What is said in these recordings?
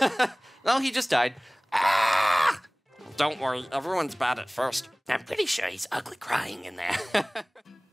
no, he just died. Ah! Don't worry, everyone's bad at first. I'm pretty sure he's ugly crying in there.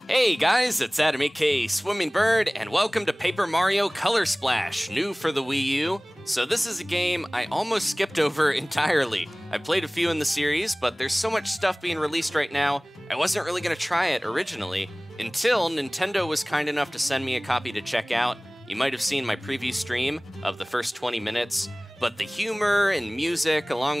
hey guys, it's Adam AK Swimming Bird, and welcome to Paper Mario Color Splash, new for the Wii U. So this is a game I almost skipped over entirely. I played a few in the series, but there's so much stuff being released right now, I wasn't really gonna try it originally, until Nintendo was kind enough to send me a copy to check out. You might have seen my preview stream of the first 20 minutes, but the humor and music, along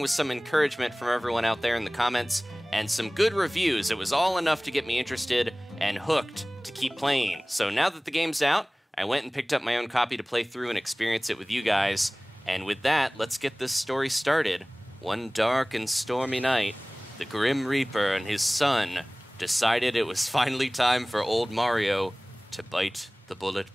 with some encouragement from everyone out there in the comments, and some good reviews, it was all enough to get me interested and hooked to keep playing. So now that the game's out, I went and picked up my own copy to play through and experience it with you guys. And with that, let's get this story started. One dark and stormy night, the Grim Reaper and his son decided it was finally time for old Mario to bite the bullet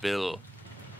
bill.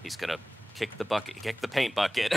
He's gonna kick the bucket, kick the paint bucket.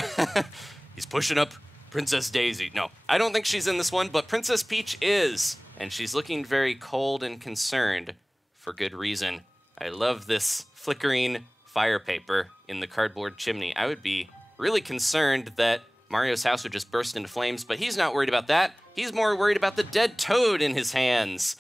He's pushing up Princess Daisy. No, I don't think she's in this one, but Princess Peach is, and she's looking very cold and concerned for good reason. I love this flickering fire paper in the cardboard chimney. I would be really concerned that Mario's house would just burst into flames, but he's not worried about that. He's more worried about the dead toad in his hands.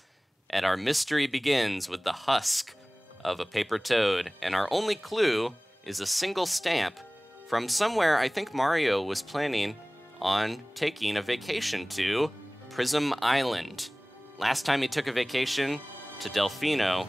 And our mystery begins with the husk of a paper toad, and our only clue is a single stamp from somewhere I think Mario was planning on taking a vacation to Prism Island. Last time he took a vacation to Delfino,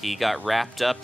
he got wrapped up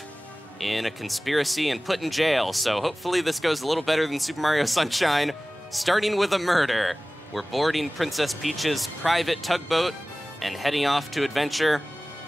in a conspiracy and put in jail. So hopefully this goes a little better than Super Mario Sunshine, starting with a murder. We're boarding Princess Peach's private tugboat and heading off to adventure.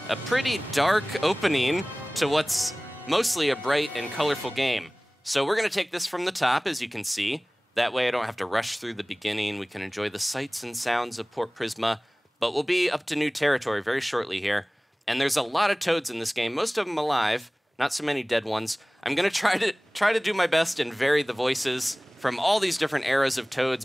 A pretty dark opening to what's mostly a bright and colorful game. So we're going to take this from the top, as you can see. That way I don't have to rush through the beginning. We can enjoy the sights and sounds of Port Prisma. But we'll be up to new territory very shortly here. And there's a lot of toads in this game, most of them alive, not so many dead ones. I'm going to try to try to do my best and vary the voices from all these different eras of Toads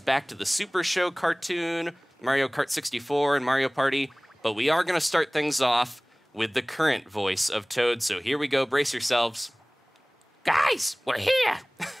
back to the Super Show cartoon, Mario Kart 64 and Mario Party, but we are going to start things off with the current voice of Toad. So here we go, brace yourselves. Guys, we're here.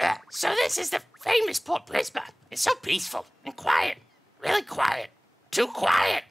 uh, so this is the famous Port Prisma. It's so peaceful and quiet. Really quiet. Too quiet.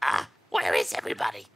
Ah, uh, where is everybody?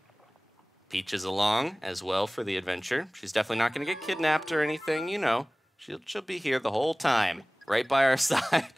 Peach is along as well for the adventure. She's definitely not going to get kidnapped or anything, you know. She'll, she'll be here the whole time, right by our side.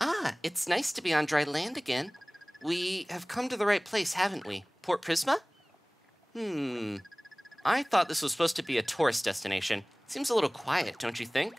ah, it's nice to be on dry land again. We have come to the right place, haven't we? Port Prisma? Hmm. I thought this was supposed to be a tourist destination. Seems a little quiet, don't you think?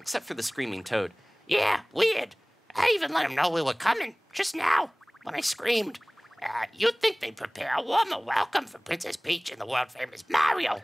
Except for the screaming toad. Yeah, weird. I even let him know we were coming, just now, when I screamed. Uh, you'd think they'd prepare a warmer welcome for Princess Peach and the world-famous Mario.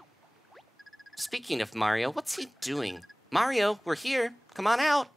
Speaking of Mario, what's he doing? Mario, we're here. Come on out.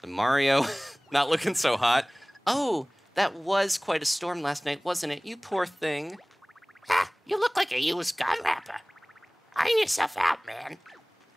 The Mario, not looking so hot. Oh, that was quite a storm last night, wasn't it? You poor thing. Ah, you look like a used gun wrapper. Iron yourself out, man.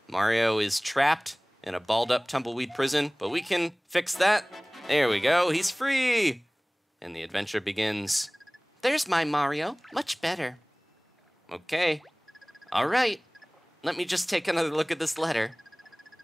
Mario is trapped in a balled up tumbleweed prison, but we can fix that. There we go, he's free! And the adventure begins. There's my Mario, much better. Okay. All right. Let me just take another look at this letter.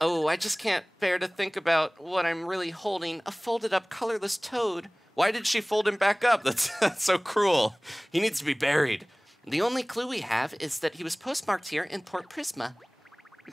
Oh, I just can't bear to think about what I'm really holding a folded up colorless toad. Why did she fold him back up? That's, that's so cruel. He needs to be buried. The only clue we have is that he was postmarked here in Port Prisma.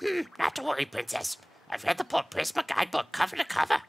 Hmm, not to worry, Princess. I've read the Port Prisma guidebook cover to cover.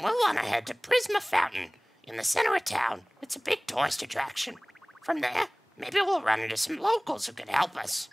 We'll on ahead to Prisma Fountain in the center of town. It's a big tourist attraction. From there, maybe we'll run into some locals who can help us.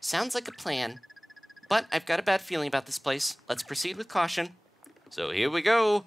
Sounds like a plan. But I've got a bad feeling about this place. Let's proceed with caution. So here we go.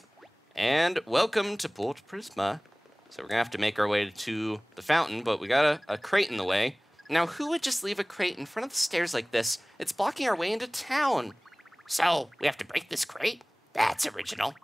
And welcome to Port Prisma. So we're gonna have to make our way to the fountain, but we got a, a crate in the way. Now, who would just leave a crate in front of the stairs like this? It's blocking our way into town. So, we have to break this crate? That's original.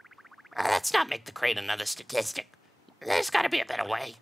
Uh, let's not make the crate another statistic. There's gotta be a better way.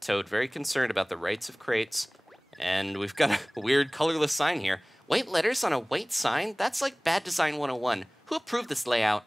Toad, very concerned about the rights of crates. And we've got a weird colorless sign here. White letters on a white sign? That's like bad design 101. Who approved this layout?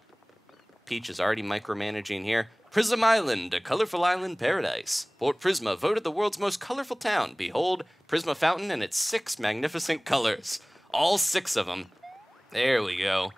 Peach is already micromanaging here. Prism Island, a colorful island paradise. Port Prisma, voted the world's most colorful town. Behold, Prisma Fountain and its six magnificent colors. All six of them. There we go.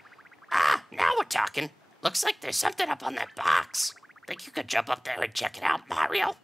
Ah, now we're talking. Looks like there's something up on that box. Think you could jump up there and check it out, Mario?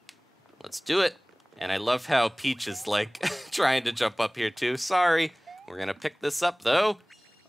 Let's do it. And I love how Peach is like trying to jump up here too. Sorry. We're gonna pick this up though.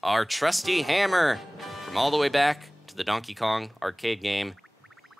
Our trusty hammer from all the way back the Donkey Kong arcade game.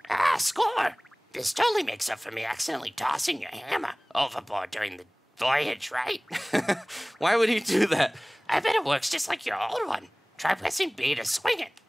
Ah, score! This totally makes up for me accidentally tossing your hammer overboard during the voyage, right? Why would he do that? I bet it works just like your old one. Try pressing B to swing it.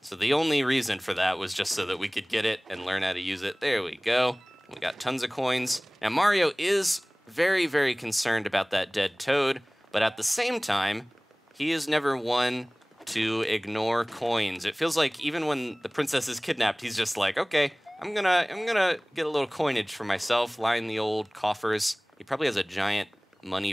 So the only reason for that was just so that we could get it and learn how to use it. There we go. We got tons of coins. Now Mario is very, very concerned about that dead toad, but at the same time, he is never one to ignore coins. It feels like even when the princess is kidnapped, he's just like, okay, I'm gonna I'm gonna get a little coinage for myself, line the old coffers. He probably has a giant money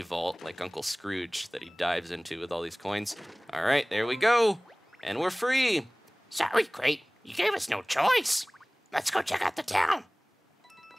vault like Uncle Scrooge that he dives into with all these coins. All right, there we go. And we're free. Sorry, Crate. You gave us no choice. Let's go check out the town.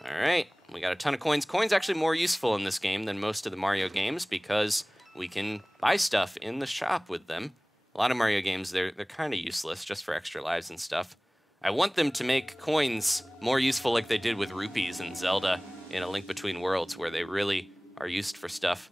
All right, we got a ton of coins. Coins actually more useful in this game than most of the Mario games because we can buy stuff in the shop with them. A lot of Mario games, they're, they're kind of useless just for extra lives and stuff. I want them to make coins more useful like they did with rupees in Zelda in A Link Between Worlds, where they really are used for stuff.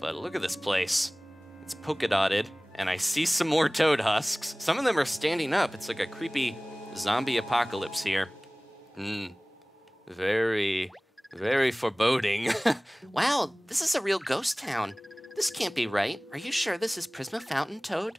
But look at this place. It's polka dotted, and I see some more toad husks. Some of them are standing up. It's like a creepy zombie apocalypse here. Hmm. Very, very foreboding. wow, this is a real ghost town. This can't be right. Are you sure this is Prisma Fountain, Toad?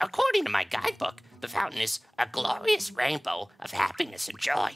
According to my guidebook, the fountain is a glorious rainbow of happiness and joy.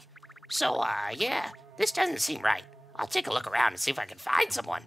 So, uh, yeah, this doesn't seem right. I'll take a look around and see if I can find someone.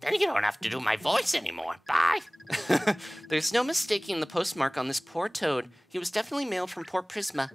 Then you don't have to do my voice anymore. Bye. There's no mistaking the postmark on this poor toad. He was definitely mailed from Port Prisma.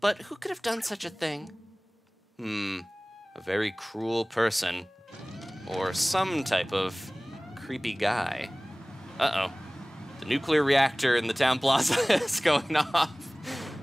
But who could have done such a thing? Hmm, a very cruel person. Or some type of creepy guy. Uh oh. The nuclear reactor in the town plaza is going off.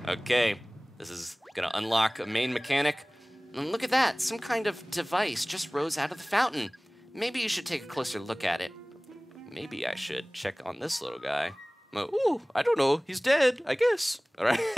Okay, this is gonna unlock a main mechanic. And look at that, some kind of device just rose out of the fountain. Maybe you should take a closer look at it. Maybe I should check on this little guy. Oh, ooh, I don't know, he's dead, I guess. All right.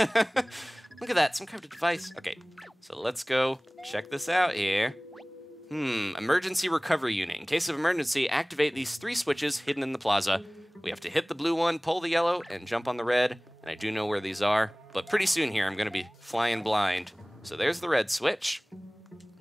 look at that, some kind of device. Okay, so let's go check this out here. Hmm, emergency recovery unit. In case of emergency, activate these three switches hidden in the plaza. We have to hit the blue one, pull the yellow, and jump on the red. And I do know where these are, but pretty soon here I'm gonna be flying blind. So there's the red switch.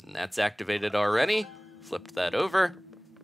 And that's activated already. Flipped that over.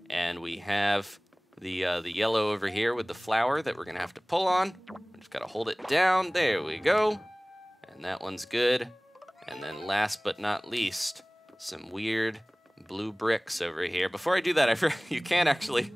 And we have the, uh, the yellow over here with the flower that we're gonna have to pull on. Just gotta hold it down. There we go. And that one's good. And then last but not least, some weird blue bricks over here. Before I do that, I you can actually,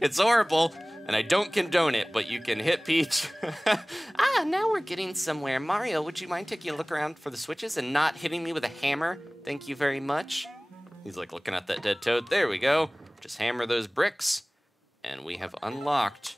it's horrible, and I don't condone it, but you can hit Peach. ah, now we're getting somewhere. Mario, would you mind taking a look around for the switches and not hitting me with a hammer? Thank you very much. He's like looking at that dead toad. There we go. Just hammer those bricks, and we have unlocked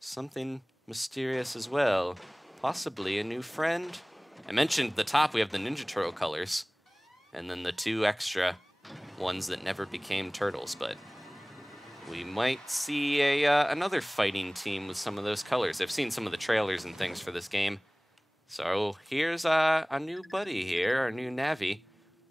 something mysterious as well. Possibly a new friend. I mentioned the top we have the Ninja Turtle colors, and then the two extra ones that never became turtles, but we might see a uh, another fighting team with some of those colors. I've seen some of the trailers and things for this game. So here's uh, a new buddy here, our new Navi.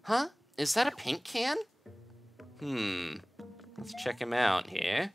Huh? Is that a paint can? Hmm. Let's check him out here.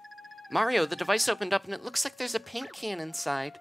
Mario, the device opened up and it looks like there's a paint can inside.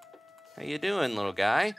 How you doing, little guy?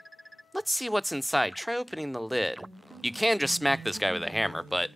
Let's see what's inside. Try opening the lid. You can just smack this guy with a hammer, but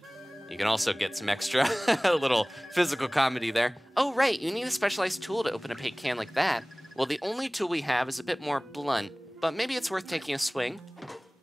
you can also get some extra little physical comedy there. Oh, right, you need a specialized tool to open a paint can like that. Well, the only tool we have is a bit more blunt, but maybe it's worth taking a swing.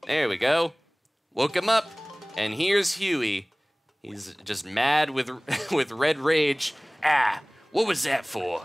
There we go. Woke him up, and here's Huey. He's just mad with with red rage. Ah, what was that for?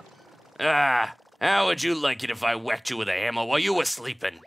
Ah, how would you like it if I whacked you with a hammer while you were sleeping?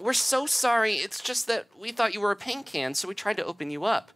We're so sorry. It's just that we thought you were a paint can, so we tried to open you up.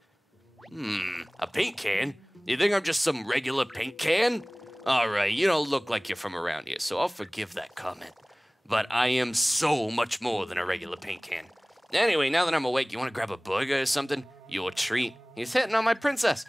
Hmm, a paint can? You think I'm just some regular paint can? Alright, you don't look like you're from around here, so I'll forgive that comment. But I am so much more than a regular paint can. Anyway, now that I'm awake, you want to grab a burger or something? Your treat. He's hitting on my princess.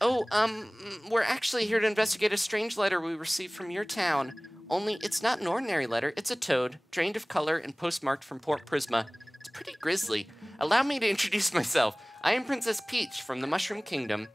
Oh, um, we're actually here to investigate a strange letter we received from your town. Only it's not an ordinary letter, it's a toad, drained of color and postmarked from Port Prisma. It's pretty grisly. Allow me to introduce myself. I am Princess Peach from the Mushroom Kingdom,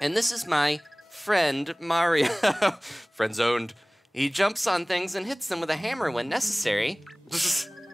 and this is my friend Mario. Friend zoned. He jumps on things and hits them with a hammer when necessary.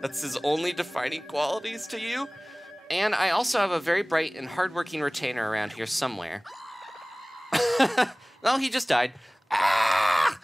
That's his only defining qualities to you? And I also have a very bright and hardworking retainer around here somewhere. oh, he just died. Ah!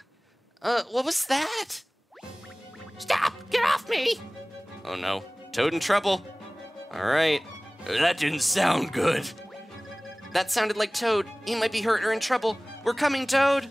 Uh, what was that? Stop! Get off me! Oh no, Toad in trouble. All right. That didn't sound good. That sounded like Toad. He might be hurt or in trouble. We're coming, Toad.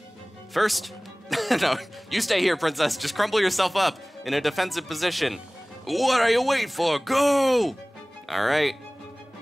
First, no, you stay here, Princess. Just crumble yourself up in a defensive position. What are you waiting for? Go! All right,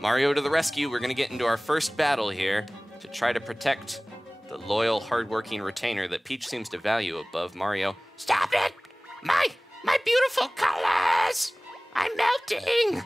Mario to the rescue. We're gonna get into our first battle here to try to protect the loyal, hardworking retainer that Peach seems to value above Mario. Stop it! My my beautiful colors! I'm melting!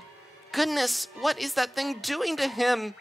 Goodness, what is that thing doing to him?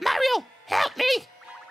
Mario, help me!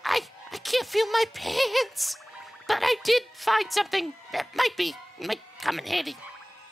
I I can't feel my pants. But I did find something that might be might come in handy.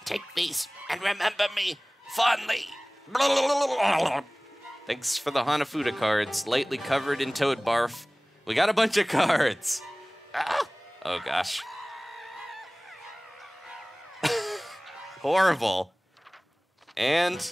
Take these and remember me fondly. Thanks for the Hanafuda cards, lightly covered in toad barf. We got a bunch of cards. Uh, Oh gosh. Horrible. And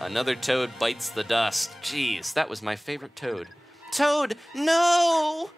another toad bites the dust. Jeez, that was my favorite toad. Toad, no!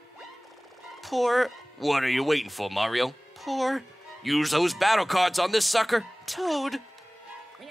Poor. What are you waiting for, Mario? Poor. Use those battle cards on this sucker. Toad.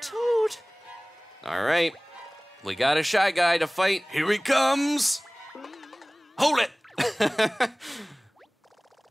Toad. All right. We got a shy guy to fight. Here he comes. Hold it.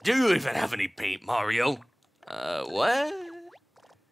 Do you even have any paint, Mario? Uh, what?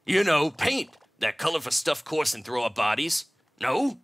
You know, paint. That color for stuff coursing through our bodies. No?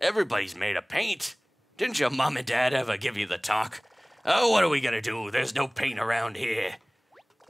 Everybody's made of paint. Didn't your mom and dad ever give you the talk? Oh, what are we gonna do? There's no paint around here.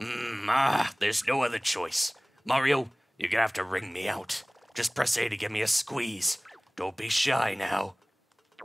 Mmm, ah, there's no other choice. Mario, you're gonna have to wring me out. Just press A to give me a squeeze. Don't be shy now.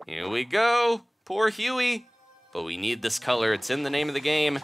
Here we go. Poor Huey. But we need this color. It's in the name of the game.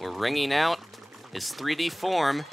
We're wringing out his 3D form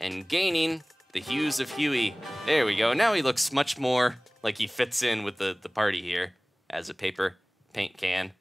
and gaining the hues of Huey. There we go. Now he looks much more like he fits in with the, the party here as a paper paint can.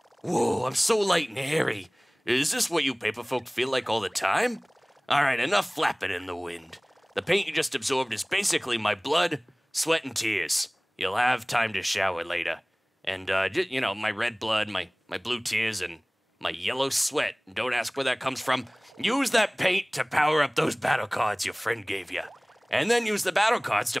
Whoa, I'm so light and airy. Is this what you paper folk feel like all the time? All right, enough flapping in the wind. The paint you just absorbed is basically my blood, sweat, and tears. You'll have time to shower later. And, uh, you know, my red blood, my, my blue tears, and my yellow sweat. Don't ask where that comes from. Use that paint to power up those battle cards your friend gave you. And then use the battle cards to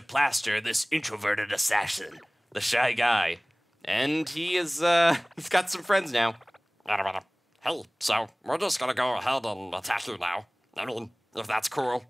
plaster this introverted assassin, the shy guy. And he is, uh, he's got some friends now. Hey, so we're just gonna go ahead and attack you now. I mean, if that's cool.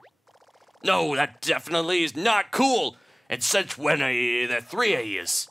No, that definitely is not cool. And since when are you, the three of yous?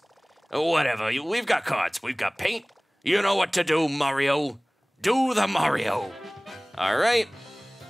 Whatever, we've got cards, we've got paint. You know what to do, Mario. Do the Mario. All right,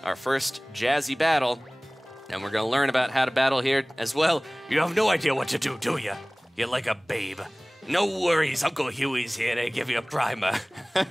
our first jazzy battle. And we're gonna learn about how to battle here as well. You have no idea what to do, do you? You're like a babe. No worries, Uncle Huey's here to give you a primer. All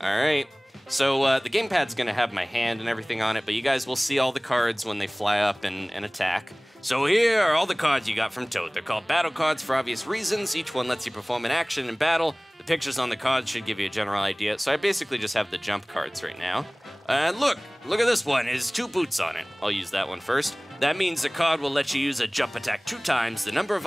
right. So uh, the gamepad's gonna have my hand and everything on it, but you guys will see all the cards when they fly up and, and attack. So here are all the cards you got from Toad. They're called battle cards for obvious reasons. Each one lets you perform an action in battle. The pictures on the cards should give you a general idea. So I basically just have the jump cards right now. And look, look at this one. It has two boots on it. I'll use that one first. That means the card will let you use a jump attack two times. The number of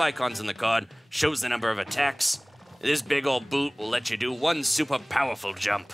icons in the card shows the number of attacks. This big old boot will let you do one super powerful jump.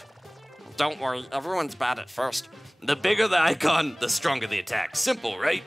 Don't worry, everyone's bad at first. The bigger the icon, the stronger the attack. Simple, right?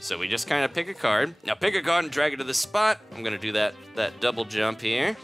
So we just kind of pick a card. Now pick a card and drag it to the spot. I'm gonna do that that double jump here.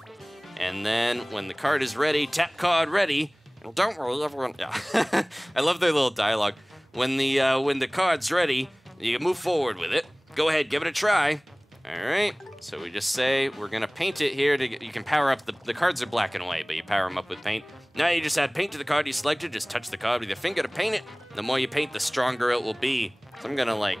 And then when the card is ready, tap card ready. Don't worry, everyone. Yeah. I love their little dialogue. When the uh, when the card's ready, you can move forward with it. Go ahead, give it a try. All right. So we just say we're gonna paint it here. To get, you can power up the the cards are black and white, but you power them up with paint. Now you just add paint to the card you selected. Just touch the card with your finger to paint it. The more you paint, the stronger it will be. So I'm gonna like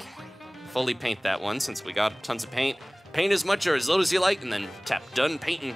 fully paint that one since we got tons of paint. Paint as much or as little as you like, and then tap done painting.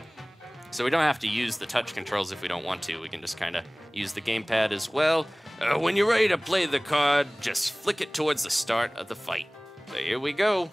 So we don't have to use the touch controls if we don't want to. We can just kind of use the gamepad as well. Uh, when you're ready to play the card, just flick it towards the start of the fight. So here we go.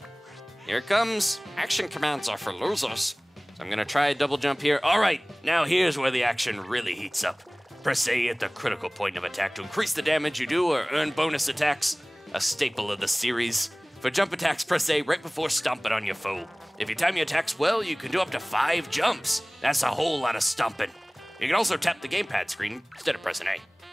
Here it comes. Action commands are for losers. So I'm gonna try a double jump here. All right, now here's where the action really heats up. Press A at the critical point of attack to increase the damage you do or earn bonus attacks. A staple of the series. For jump attacks, press A right before stomping on your foe. If you time your attacks well, you can do up to five jumps. That's a whole lot of stomping. You can also tap the gamepad screen instead of pressing A.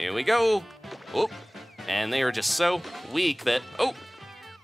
Here we go. Oh, and they are just so weak that, oh,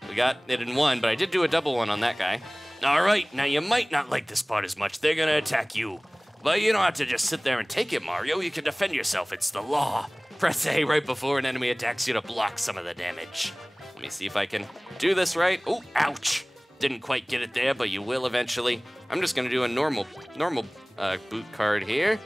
we got it in one, but I did do a double one on that guy. All right, now you might not like this part as much. They're gonna attack you. But you don't have to just sit there and take it, Mario. You can defend yourself. It's the law. Press A right before an enemy attacks you to block some of the damage. Let me see if I can do this right. Oh, ouch. Didn't quite get it there, but you will eventually. I'm just gonna do a normal, normal uh, boot card here.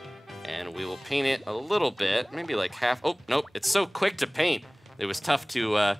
And we will paint it a little bit, maybe like half. Oh, nope, it's so quick to paint. It was tough to, uh,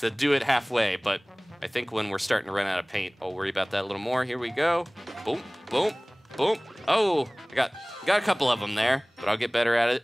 to do it halfway, but I think when we're starting to run out of paint, I'll worry about that a little more. Here we go. Boom, boom, boom. Oh, I got, got a couple of them there, but I'll get better at it.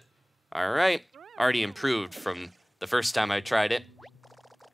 All right, already improved from the first time I tried it.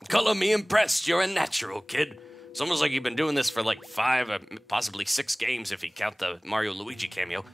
Color me impressed, you're a natural, kid. It's almost like you've been doing this for like five, uh, possibly six games if you count the Mario Luigi cameo.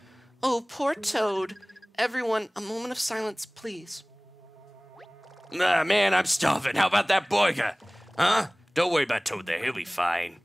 Oh, poor Toad. Everyone, a moment of silence, please. Ah, man, I'm starving. How about that burger? Huh? Don't worry about Toad there. He'll be fine.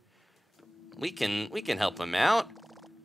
We can we can help him out.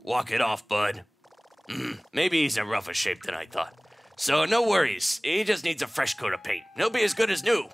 Walk it off, bud. Mm, maybe he's in rougher shape than I thought. So no worries. He just needs a fresh coat of paint. He'll be as good as new.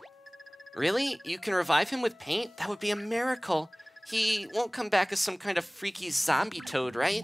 Really? You can revive him with paint? That would be a miracle. He won't come back as some kind of freaky zombie toad, right?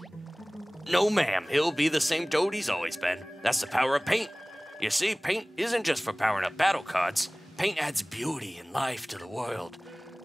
No, ma'am. He'll be the same toad he's always been. That's the power of paint. You see, paint isn't just for powering up battle cards. Paint adds beauty and life to the world.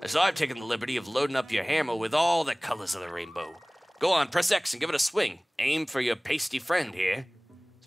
So I've taken the liberty of loading up your hammer with all the colors of the rainbow. Go on, press X and give it a swing. Aim for your pasty friend here.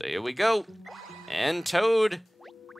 So here we go. And Toad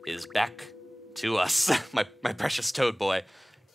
is back to us. my, my precious Toad boy.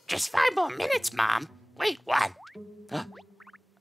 Just five more minutes, Mom. Wait, what?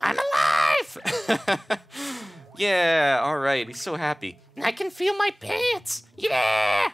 I'm alive! yeah, all right. He's so happy. I can feel my pants. Yeah!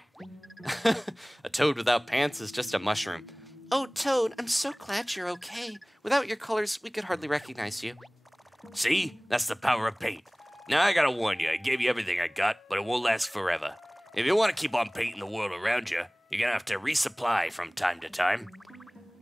a toad without pants is just a mushroom. Oh, Toad, I'm so glad you're okay. Without your colors, we could hardly recognize you. See? That's the power of paint. Now I gotta warn you, I gave you everything I got, but it won't last forever. If you want to keep on painting the world around you, you're gonna have to resupply from time to time.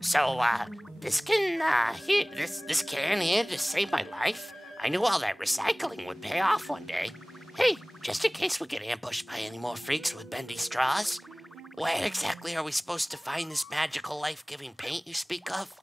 So, uh, this can, uh, here, this, this can here just saved my life. I knew all that recycling would pay off one day. Hey, just in case we get ambushed by any more freaks with bendy straws, where exactly are we supposed to find this magical life-giving paint you speak of?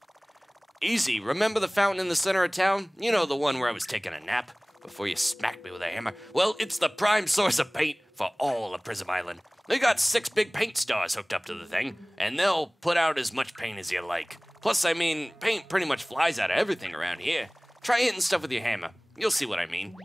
Easy. Remember the fountain in the center of town? You know the one where I was taking a nap before you smacked me with a hammer. Well, it's the prime source of paint for all of Prism Island. They got six big paint stars hooked up to the thing, and they'll put out as much paint as you like. Plus, I mean, paint pretty much flies out of everything around here. Try hitting stuff with your hammer. You'll see what I mean.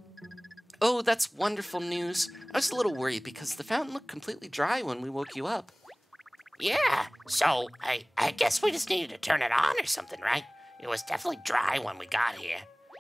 Oh, that's wonderful news. I was a little worried because the fountain looked completely dry when we woke you up. Yeah, so I, I guess we just needed to turn it on or something, right? It was definitely dry when we got here.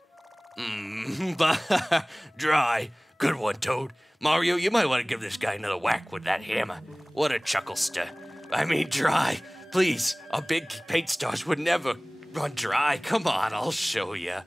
Mmm, dry. Good one, Toad. Mario, you might want to give this guy another whack with that hammer. What a chucklester. I mean, dry. Please, a big paint stars would never run dry. Come on, I'll show you.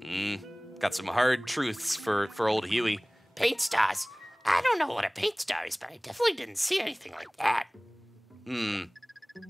Mmm, got some hard truths for, for old Huey. Paint stars? I don't know what a paint star is, but I definitely didn't see anything like that. Hmm.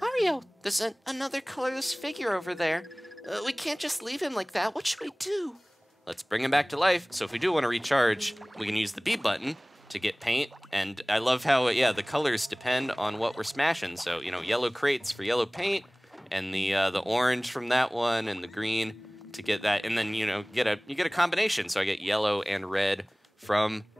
Mario, there's an, another colorless figure over there. Uh, we can't just leave him like that. What should we do? Let's bring him back to life. So if we do want to recharge, we can use the B button to get paint. And I love how, yeah, the colors depend on what we're smashing. So, you know, yellow crates for yellow paint, and the uh, the orange from that one, and the green to get that. And then, you know, get a you get a combination. So I get yellow and red from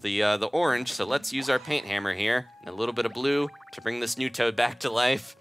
the uh, the orange. So let's use our paint hammer here, and a little bit of blue to bring this new toad back to life.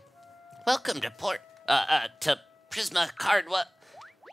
Welcome to Port, uh, uh, to Prisma Card, what?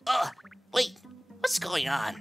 Oh, wait, what's going on?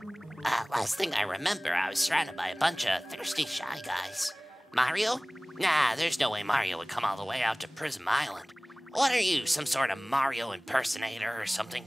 Uh, last thing I remember, I was surrounded by a bunch of thirsty shy guys. Mario? Nah, there's no way Mario would come all the way out to Prism Island. What are you, some sort of Mario impersonator or something?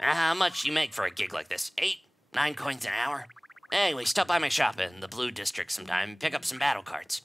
Uh, how much you make for a gig like this? Eight? Nine coins an hour? Anyway, stop by my shop in the Blue District sometime pick up some battle cards.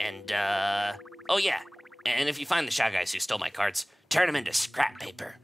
And, uh, oh yeah. And if you find the shy guys who stole my cards, turn them into scrap paper.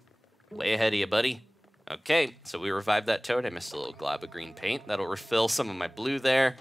Way ahead of you, buddy. Okay, so we revived that toad. I missed a little glob of green paint. That'll refill some of my blue there.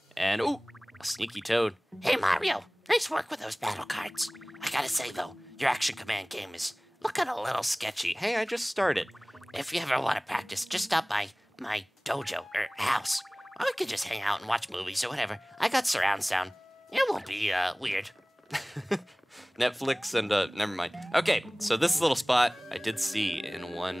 And, ooh, a sneaky toad. Hey, Mario. Nice work with those battle cards. I gotta say, though, your action command game is looking a little sketchy. Hey, I just started. If you ever want to practice, just stop by my dojo or house. Or we could just hang out and watch movies or whatever. I got surround sound. It won't be uh, weird. Netflix and uh, never mind. Okay, so this little spot I did see in one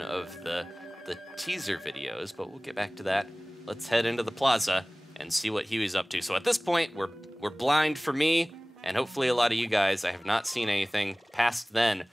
of the the teaser videos, but we'll get back to that. Let's head into the plaza and see what Huey's up to. So at this point, we're we're blind for me, and hopefully a lot of you guys. I have not seen anything past then.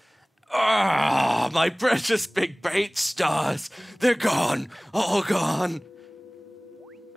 Ah, my precious big paint stars! They're gone, all gone.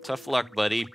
Tough luck, buddy.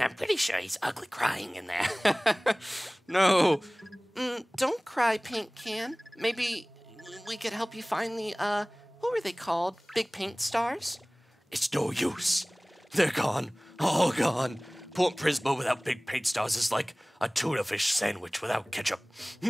I'm pretty sure he's ugly crying in there. No, Mm, don't cry, Paint Can. Maybe we could help you find the, uh, what were they called? Big paint stars? It's no use. They're gone. All gone. Port Prisma without big paint stars is like a tuna fish sandwich without ketchup.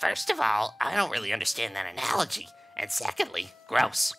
First of all, I don't really understand that analogy. And secondly, gross.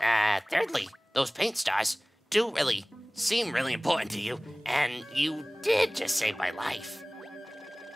Uh, thirdly, those paint stars do really seem really important to you, and you did just save my life.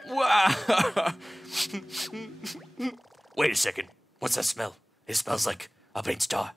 wow. Wait a second. What's that smell? It smells like a paint star.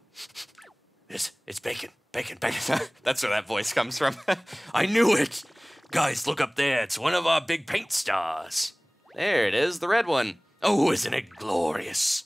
It's, it's bacon. Bacon, bacon. That's where that voice comes from. I knew it. Guys, look up there. It's one of our big paint stars. there it is, the red one. Oh, isn't it glorious?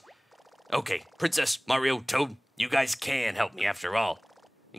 Okay, Princess, Mario, Toad, you guys can help me after all.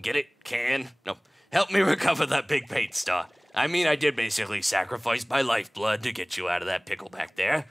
Get it? Can? No. Help me recover that big paint star. I mean, I did basically sacrifice my lifeblood to get you out of that pickle back there.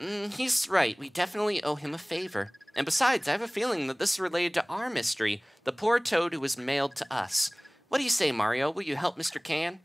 Mm, he's right. We definitely owe him a favor. And besides, I have a feeling that this is related to our mystery the poor toad who was mailed to us. What do you say, Mario? Will you help Mr. Can?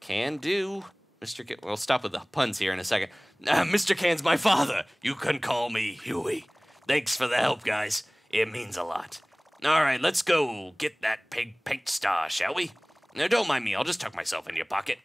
Can do. Mr. Can- we'll stop with the puns here in a second. Uh, Mr. Can's my father. You can call me Huey. Thanks for the help, guys. It means a lot. All right, let's go get that pig paint star, shall we? Now, don't mind me. I'll just tuck myself in your pocket.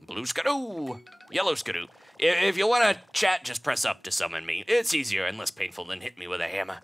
Blue skidoo, yellow skidoo. If you want to chat, just press up to summon me. It's easier and less painful than hit me with a hammer.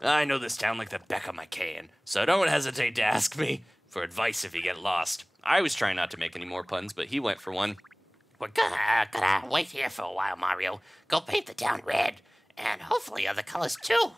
I know this town like the back of my can, so don't hesitate to ask me for advice if you get lost. I was trying not to make any more puns, but he went for one. We're gonna, gonna wait here for a while, Mario. Go paint the town red, and hopefully other colors too.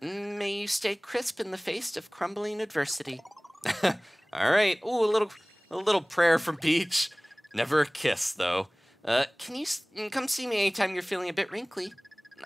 May you stay crisp in the face of crumbling adversity. All right. Ooh, a little, a little prayer from Peach. Never a kiss, though. Uh, can you mm, come see me anytime you're feeling a bit wrinkly?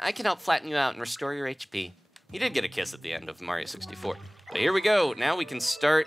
I can help flatten you out and restore your HP. He did get a kiss at the end of Mario 64. But here we go. Now we can start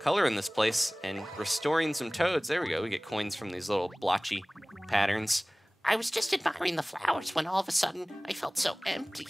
coloring this place and restoring some toads. There we go. We get coins from these little blotchy patterns. I was just admiring the flowers when all of a sudden I felt so empty.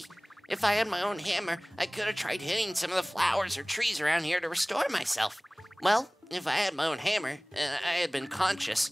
If I had my own hammer, I could have tried hitting some of the flowers or trees around here to restore myself. Well, if I had my own hammer, uh, I had been conscious.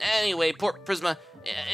Anyway, Port Prisma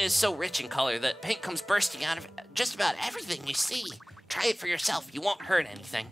is so rich in color that paint comes bursting out of just about everything you see. Try it for yourself, you won't hurt anything.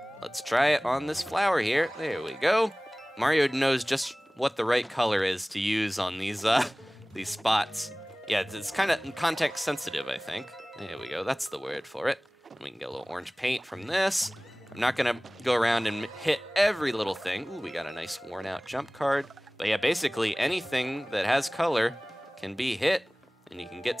Let's try it on this flower here. There we go. Mario knows just what the right color is to use on these uh these spots. Yeah, it's, it's kind of context sensitive, I think. There we go. That's the word for it. And we can get a little orange paint from this. I'm not gonna go around and hit every little thing. Ooh, we got a nice worn out jump card. But yeah, basically anything that has color can be hit, and you can get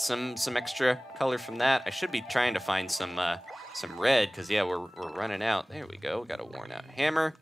some some extra color from that. I should be trying to find some uh, some red because yeah, we're we're running out. There we go. Got a worn out hammer.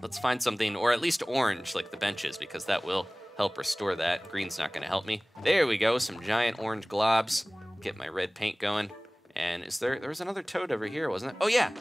Let's find something, or at least orange, like the benches, because that will help restore that. Green's not going to help me. There we go. Some giant orange globs. Get my red paint going. And is there? There was another toad over here, wasn't it? Oh yeah.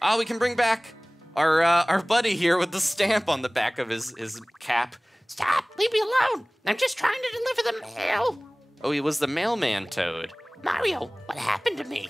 Oh, we can bring back our uh, our buddy here with the stamp on the back of his his cap. Stop! Leave me alone! I'm just trying to deliver the mail! Oh, he was the mailman toad. Mario, what happened to me?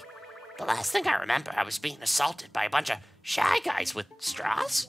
The last thing I remember, I was being assaulted by a bunch of shy guys with straws.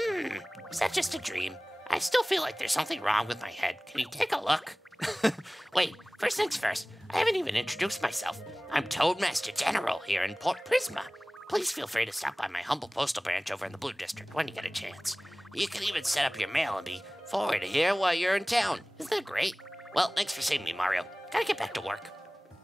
Hmm, was that just a dream? I still feel like there's something wrong with my head. Can you take a look? Wait, first things first, I haven't even introduced myself. I'm Toadmaster General here in Port Prisma. Please feel free to stop by my humble postal branch over in the Blue District when you get a chance. You can even set up your mail and be forward here while you're in town. Isn't that great? Well, thanks for saving me, Mario. Gotta get back to work.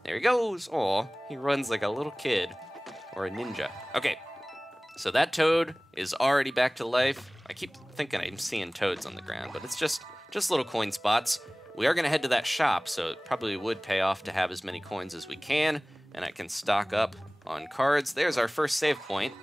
There he goes. Aw, he runs like a little kid. Or a ninja. Okay, so that toad is already back to life. I keep thinking I'm seeing toads on the ground, but it's just just little coin spots. We are gonna head to that shop, so it probably would pay off to have as many coins as we can, and I can stock up on cards. There's our first save point.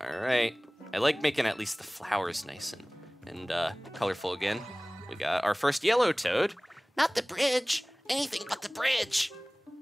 All right. I like making at least the flowers nice and, and uh, colorful again. We got our first yellow toad. Not the bridge. Anything but the bridge.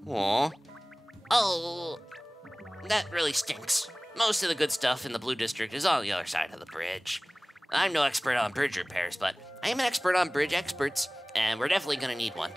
Aw, Oh, that really stinks. Most of the good stuff in the Blue District is on the other side of the bridge. I'm no expert on bridge repairs, but I am an expert on bridge experts, and we're definitely gonna need one.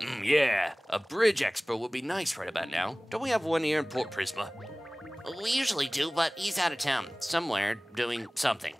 Mm, yeah, a bridge expert would be nice right about now. Don't we have one here in Port Prisma? We usually do, but he's out of town, somewhere, doing something.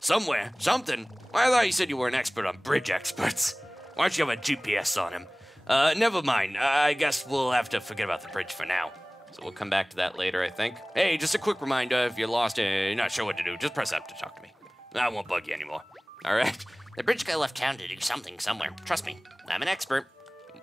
Somewhere, something. Well, I thought you said you were an expert on bridge experts. Why don't you have a GPS on him? Uh, never mind. I guess we'll have to forget about the bridge for now. so we'll come back to that later, I think. Hey, just a quick reminder if you're lost and you're not sure what to do, just press up to talk to me. I won't bug you anymore. All right. The bridge guy left town to do something somewhere. Trust me, I'm an expert.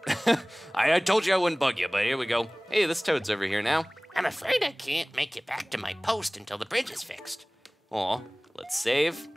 I, I told you I wouldn't bug you, but here we go. Hey, this toad's over here now. I'm afraid I can't make it back to my post until the bridge is fixed. Aw, let's save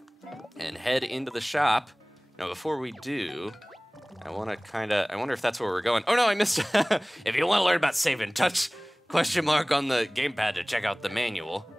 and head into the shop. Now, before we do, I want to kind of. I wonder if that's where we're going. Oh no, I missed. If you want to learn about saving, touch question mark on the gamepad to check out the manual.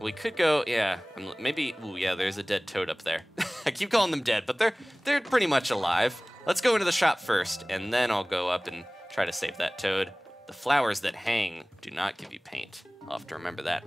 we could go. Yeah, maybe. Ooh, yeah. There's a dead toad up there. I keep calling them dead, but they're they're pretty much alive. Let's go into the shop first, and then I'll go up and try to save that toad. The flowers that hang do not give you paint. I'll have to remember that.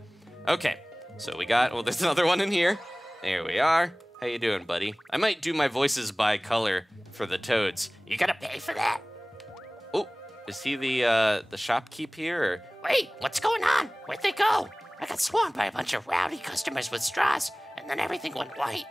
Okay, so we got. well, there's another one in here. There we are. How you doing, buddy? I might do my voices by color for the toads. You gotta pay for that. Oh, is he the uh, the shopkeep here? Or? Wait, what's going on? Where'd they go? I got swarmed by a bunch of rowdy customers with straws, and then everything went white.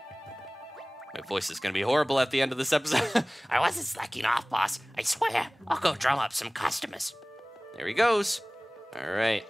My voice is gonna be horrible at the end of this episode. I wasn't slacking off, boss. I swear. I'll go drum up some customers. there he goes. All right.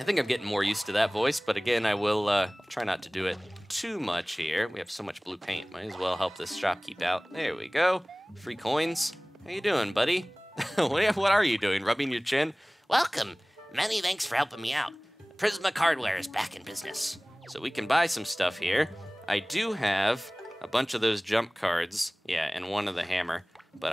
I think I'm getting more used to that voice, but again, I will uh, try not to do it too much here. We have so much blue paint. Might as well help this shopkeep out. There we go. Free coins. How you doing, buddy? what are you doing? Rubbing your chin? Welcome. Many thanks for helping me out. Prisma Hardware is back in business. So we can buy some stuff here. I do have a bunch of those jump cards. Yeah, and one of the hammer. But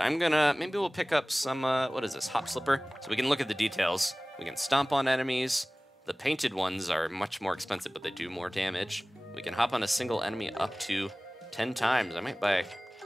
I'm gonna, maybe we'll pick up some, uh, what is this, Hopslipper? So we can look at the details. We can stomp on enemies. The painted ones are much more expensive, but they do more damage. We can hop on a single enemy up to 10 times. I might buy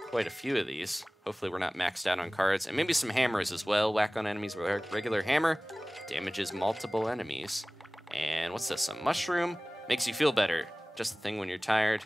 quite a few of these. Hopefully we're not maxed out on cards. And maybe some hammers as well. Whack on enemies with a regular hammer. Damages multiple enemies. And what's this? A mushroom? Makes you feel better. Just the thing when you're tired.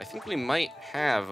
I think we might have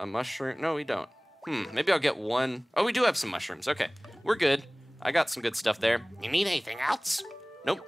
a mushroom. No, we don't. Hmm, maybe I'll get one. Oh, we do have some mushrooms. Okay, we're good. I got some good stuff there. You need anything else? Nope.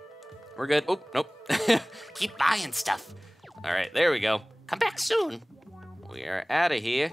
We're good. Oh, nope. Keep buying stuff. All right, there we go. Come back soon. We are out of here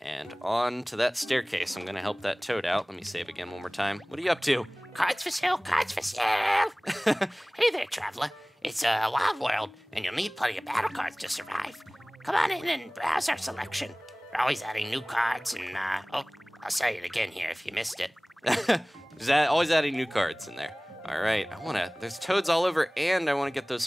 and on to that staircase. I'm gonna help that toad out. Let me save again one more time. What are you up to? Cards for sale, cards for sale. hey there, traveler. It's a wild world, and you'll need plenty of battle cards to survive. Come on in and browse our selection. We're always adding new cards, and uh, oh, I'll say it again here if you missed it. That always adding new cards in there? All right, I wanna. There's toads all over, and I wanna get those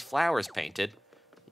flowers painted.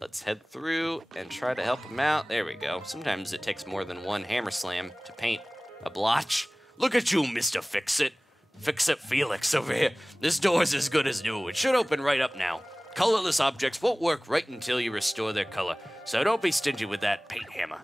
Let's head through and try to help him out. There we go. Sometimes it takes more than one hammer slam to paint a blotch. Look at you, Mr. Fix-It. Fix-It Felix over here. This door's as good as new. It should open right up now. Colorless objects won't work right until you restore their color, so don't be stingy with that paint hammer.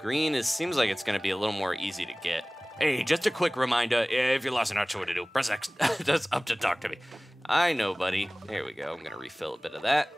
Green is seems like it's gonna be a little more easy to get. Hey, just a quick reminder, if you're lost and not sure what to do, press X. That's up to talk to me. I know, buddy. There we go. I'm gonna refill a bit of that.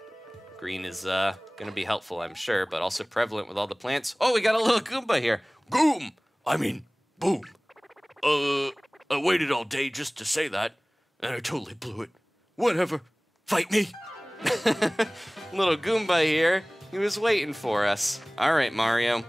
Green is uh, gonna be helpful, I'm sure, but also prevalent with all the plants. Oh, we got a little Goomba here. Goom! I mean, boom. Uh, I waited all day just to say that, and I totally blew it. Whatever. Fight me. Little Goomba here. He was waiting for us. All right, Mario.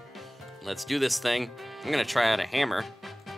Let's do this thing. I'm gonna try out a hammer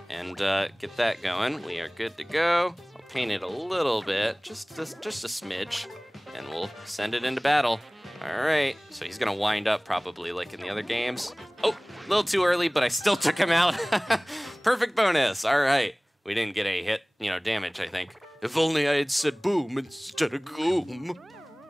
and uh, get that going. We are good to go. I'll paint it a little bit, just a, just a smidge, and we'll send it into battle. All right, so he's gonna wind up probably like in the other games. Oh, a little too early, but I still took him out. Perfect bonus. All right, we didn't get a hit, you know, damage. I think. If only I had said boom instead of goom.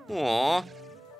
Aw,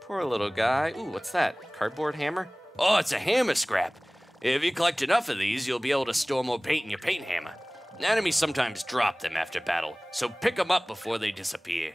poor little guy. Ooh, what's that? Cardboard hammer? Oh, it's a hammer scrap. If you collect enough of these, you'll be able to store more paint in your paint hammer. Enemies sometimes drop them after battle, so pick them up before they disappear.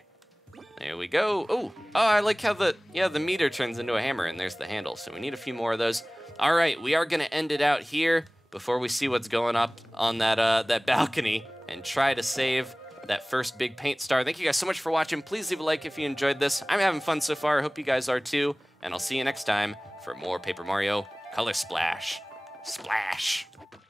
There we go. Oh, oh, I like how the yeah the meter turns into a hammer, and there's the handle. So we need a few more of those. All right, we are gonna end it out here before we see what's going up on that uh, that balcony and try to save that first big paint star. Thank you guys so much for watching. Please leave a like if you enjoyed this. I'm having fun so far. I hope you guys are too. And I'll see you next time for more Paper Mario Color Splash. Splash.